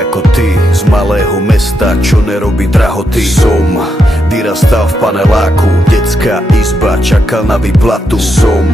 ako ty. Z malého mesta, čo nerobí drahoty. Som vyrastal v paneláku. Detská izba čakal na vyplatu Som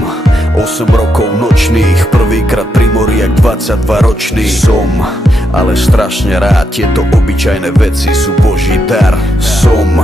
8 rokov nočných. Prvýkrát pri mori jak 22 ročný. Som ale strašne rád. Tieto obyčajné veci sú boží dar Som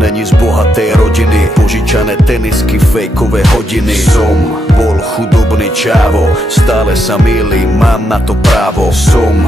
Není z bohatej rodiny Požičané tenisky, fejkové hodiny. Som bol chudobný čávo Stále sa milím, mám na to právo. Som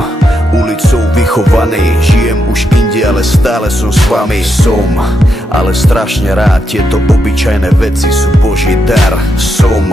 ulicou vychovaný Žijem už inde, ale stále som s vami. Som, ale strašne rád Tieto obyčajné veci sú boží dar. Som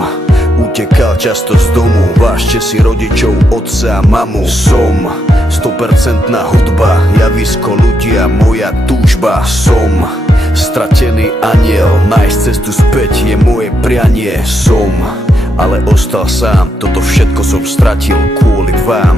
Utekal často z domu, vážte si rodičov, otca a mamu. Som 100% hudba, javisko ľudia, moja túžba. Som stratený aniel, nájsť cestu späť je moje prianie. Som, ale ostal sám, toto všetko som stratil kvôli vám.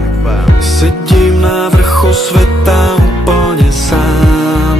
Sedím na vrchu sveta úplne sám.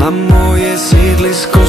Na moje sídlisko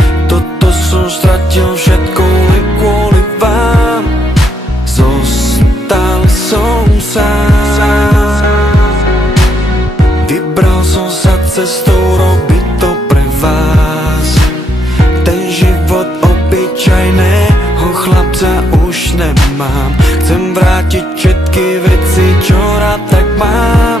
nemám. Chcem vrátiť všetky veci, čo rád tak mám.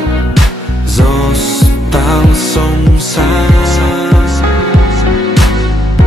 Zostal som sám.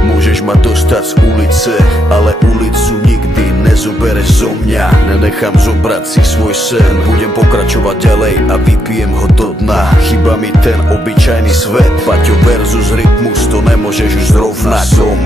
Môžeš ma dostať z ulice, ale ulicu nikdy nezobereš zo mňa. Nenechám zobrať si svoj sen Budem pokračovať ďalej a vypijem ho do dna. Chyba mi ten obyčajný svet Paťo versus rytmus, to nemôžeš už zrovnať Som,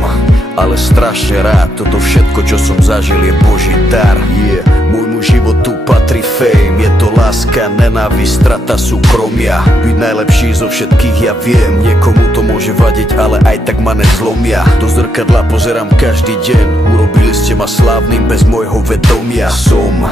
ale strašne rád Toto všetko, čo som zažil je Boží dar. Yeah. Môjmu životu patrí fame. Je to láska, nenávisť, strata súkromia. Byť najlepší zo všetkých ja viem. Niekomu to môže vadiť, ale aj tak ma nezlomia. Do zrkadla pozerám každý deň. Urobili ste ma slávnym bez môjho vedomia. Som,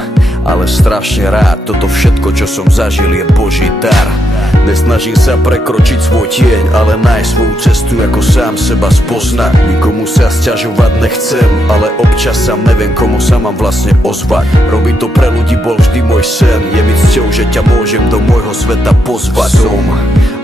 ale strašne rád Toto všetko, čo som zažil je Boží dar Nesnažím sa prekročiť svoj tieň Ale nájsť svoju cestu, ako sám seba spoznať Nikomu sa sťažovať nechcem Ale občas sám neviem, komu sa mám vlastne ozvať. Robiť to pre ľudí bol vždy môj sen. Je mi cťou, že ťa môžem do môjho sveta pozvať. Som,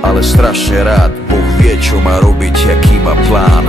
ale strašne rád Boh vie, čo má robiť, aký má plán.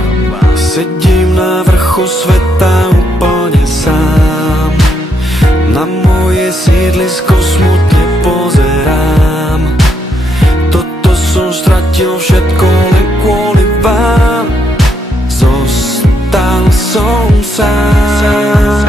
Sedím na vrchu sveta úplne sám sám.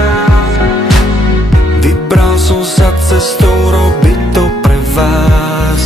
Vybral som sa cestou robiť to pre vás.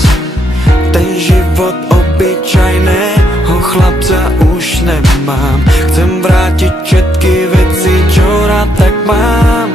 Ten život obyčajného chlapca už nemám. Chcem vrátiť všetky veci, čo rád tak mám.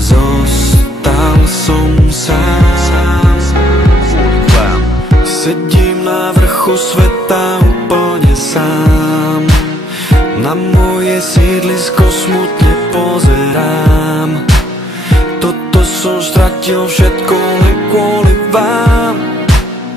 Zostal som sám. Sedím na vrchu sveta úplne sám. Na moje sídlisko stratil všetko len kvôli vám.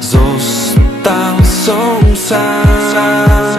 Zostal som sám.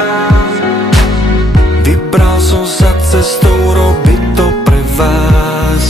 Vybral som sa cestou robiť to pre vás.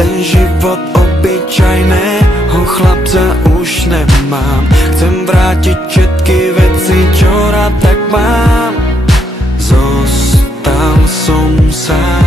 Ten život obyčajného chlapca už nemám. Chcem vrátiť všetky veci, čo rád tak mám. Zostal som sám.